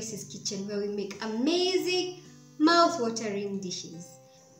Loise's Kitchen where we make amazing, mouth-watering dishes.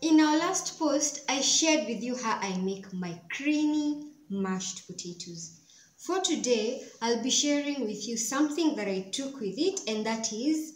In our last post, I shared with you how I make my creamy mashed potatoes. For today, I'll be sharing with you something that I took with it and that is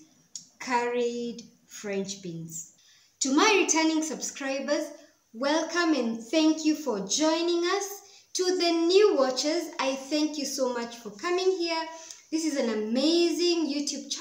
curried French beans. To my returning subscribers, welcome and thank you for joining us. To the new watchers, I thank you so much for coming here. This is an amazing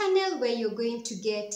channel where you're going to get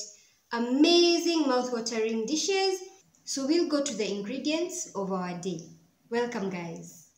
amazing mouth-watering dishes. So we'll go to the ingredients of our day. Welcome guys.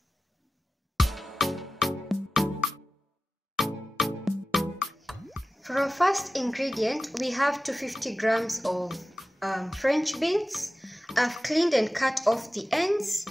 For our first ingredient, we have 250 grams of um, French beans. I've cleaned and cut off the ends.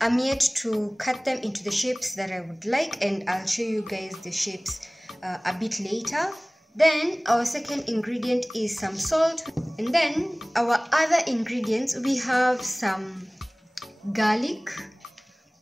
I'm yet to cut them into the shapes that I would like and I'll show you guys the shapes uh, a bit later. Then our second ingredient is some salt. And then our other ingredients we have some garlic,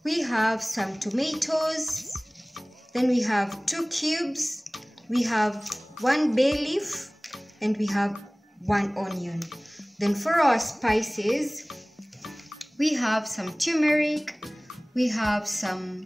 we have some tomatoes, then we have two cubes, we have one bay leaf and we have one onion. Then for our spices, we have some turmeric, we have some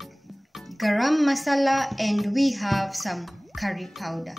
garam masala and we have some curry powder.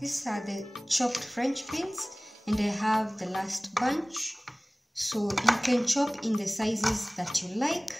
These are the chopped French beans and I have the last bunch. So you can chop in the sizes that you like.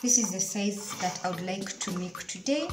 This is the size that I would like to make today.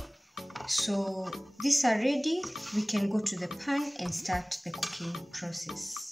So these are ready. We can go to the pan and start the cooking process.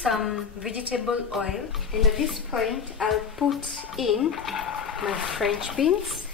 Some vegetable oil and at this point I'll put in my French beans.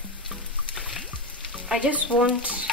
I just want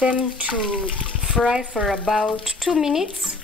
them to fry for about two minutes.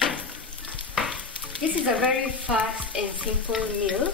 This is a very fast and simple meal.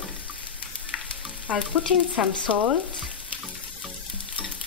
I'll put in some salt.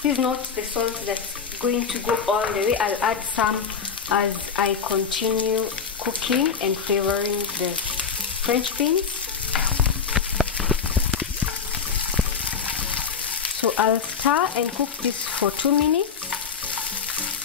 This is not the salt that's going to go all the way. I'll add some as I continue cooking and flavoring the French beans. So I'll stir and cook this for two minutes.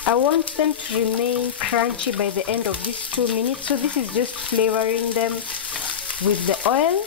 I want them to remain crunchy by the end of these two minutes. So this is just flavoring them with the oil.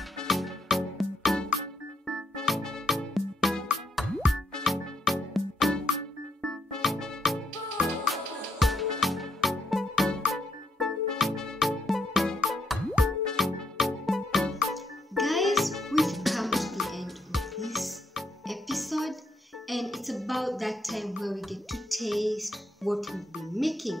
and it's about that time where we get to taste what we've been making.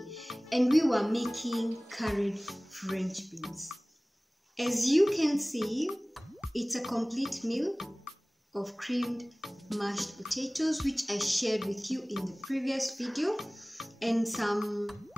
And we were making curried french beans. As you can see it's a complete meal of creamed mashed potatoes which I shared with you in the previous video and some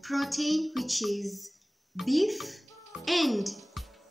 protein which is beef and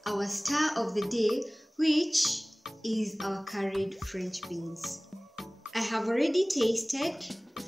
our star of the day which is our curried french beans i have already tasted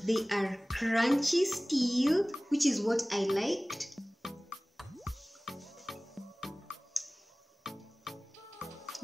they are crunchy still which is what i liked.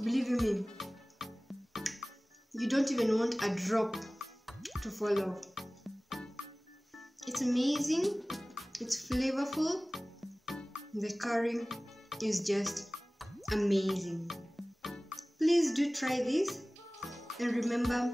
Believe you me you don't even want a drop to follow. It's amazing it's flavorful the curry is just amazing. Please do try this and remember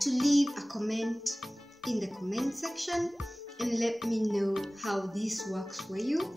to leave a comment in the comment section and let me know how this works for you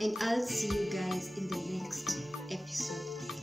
and I'll see you guys in the next episode.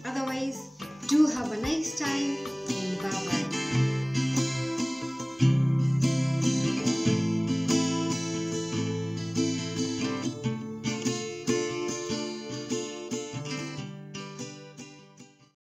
Otherwise, do have a nice time and bye bye.